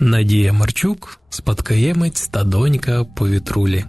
Надія Марчук, спадкоємець та донька повітрулі.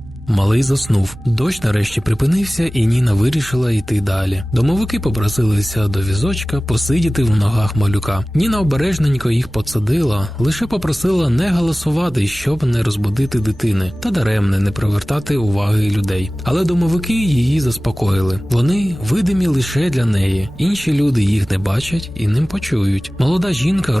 Малий заснув. Дощ нарешті припинився, і Ніна вирішила йти далі. Домовики попросилися до візочка посидіти в ногах малюка. Ніна обережненько їх посадила, лише попросила не голосувати, щоб не розбудити дитини, та даремне не привертати уваги людей. Але домовики її заспокоїли. Вони видимі лише для неї. Інші люди їх не бачать і не почують. Молода жінка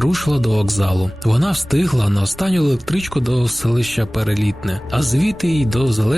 рушила до вокзалу. Вона встигла на останню електричку до селища Перелітне, а звідти й до зеленого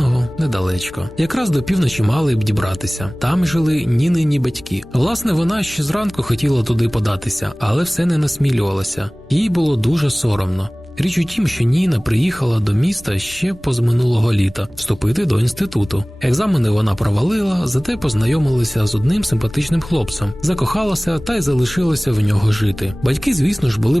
недалечко. Якраз до півночі мали б дібратися. Там жили Нінині батьки. Власне, вона ще зранку хотіла туди податися, але все не насмілювалася. Їй було дуже соромно. Річ у тім, що Ніна приїхала до міста ще позминулого літа вступити до інституту. Екзамени вона провалила, зате познайомилася з одним симпатичним хлопцем, закохалася та й залишилася в нього жити. Батьки, звісно ж, були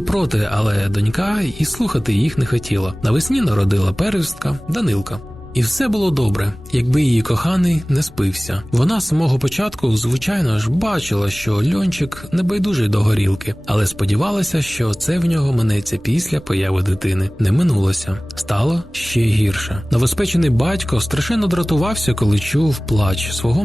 проти, але донька і слухати їх не хотіла. Навесні народила первістка Данилка. І все було добре, якби її коханий не спився. Вона з самого початку, звичайно ж, бачила, що льончик не байдужий до горілки, але сподівалася, що це в нього минеться після появи дитини. Не минулося, стало ще гірше. Новоспечений батько страшенно дратувався, коли чув плач свого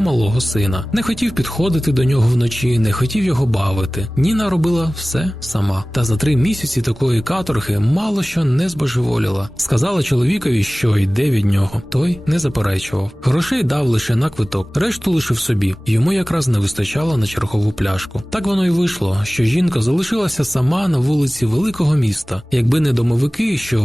малого сина. Не хотів підходити до нього вночі, не хотів його бавити. Ніна робила все сама. Та за три місяці такої каторги мало що не збожеволіла. Сказала чоловікові, що йде від нього. Той не заперечував. Грошей дав лише на квиток, решту лишив собі. Йому якраз не вистачало на чергову пляшку. Так воно й вийшло, що жінка залишилася сама на вулиці великого міста. Якби не домовики, що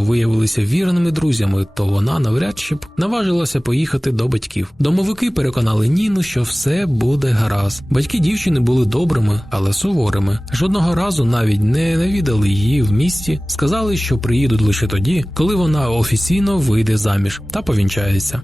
виявилися вірними друзями, то вона навряд чи б наважилася поїхати до батьків. Домовики переконали Ніну, що все буде гаразд. Батьки дівчини були добрими, але суворими. Жодного разу навіть не навідали її в місті, сказали, що приїдуть лише тоді, коли вона офіційно вийде заміж та повінчається.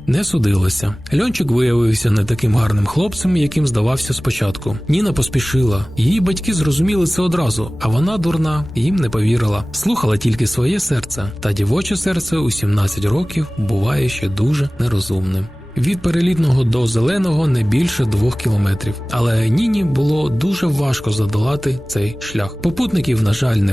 Не судилося. Льончик виявився не таким гарним хлопцем, яким здавався спочатку. Ніна поспішила. Її батьки зрозуміли це одразу, а вона дурна їм не повірила. Слухала тільки своє серце, та дівоче серце у 17 років буває ще дуже нерозумним. Від перелітного до зеленого не більше двох кілометрів, але Ніні було дуже важко задолати цей шлях. Попутників, на жаль, не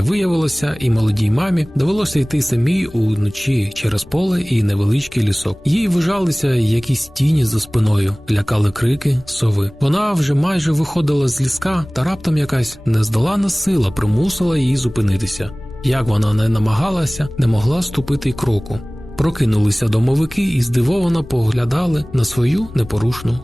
виявилося, і молодій мамі довелося йти самій уночі через поле і невеличкий лісок. Їй вижалися якісь тіні за спиною, лякали крики, сови. Вона вже майже виходила з ліска, та раптом якась нездолана сила примусила її зупинитися. Як вона не намагалася, не могла ступити й кроку. Прокинулися домовики і здивовано поглядали на свою непорушну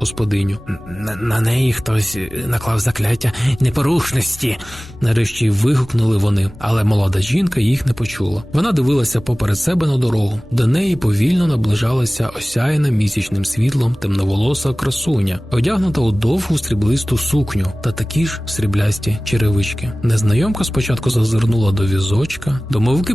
господиню. На, на неї хтось наклав закляття непорушності. Нарешті вигукнули вони, але молода жінка їх не почула. Вона дивилася поперед себе на дорогу. До неї повільно наближалася осяяна місячним світлом темноволоса красуня, одягнута у довгу сріблисту сукню та такі ж сріблясті черевички. Незнайомка спочатку зазирнула до візочка, домовики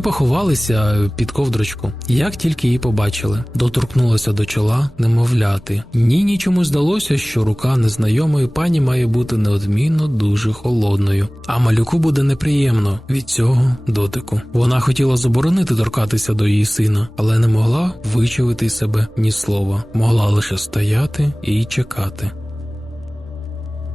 поховалися під ковдрочку. Як тільки її побачили, доторкнулася до чола немовляти. Ні, чомусь здалося, що рука незнайомої пані має бути неодмінно дуже холодною, а малюку буде неприємно від цього дотику. Вона хотіла заборонити торкатися до її сина, але не могла вичавити себе ні слова, могла лише стояти і чекати.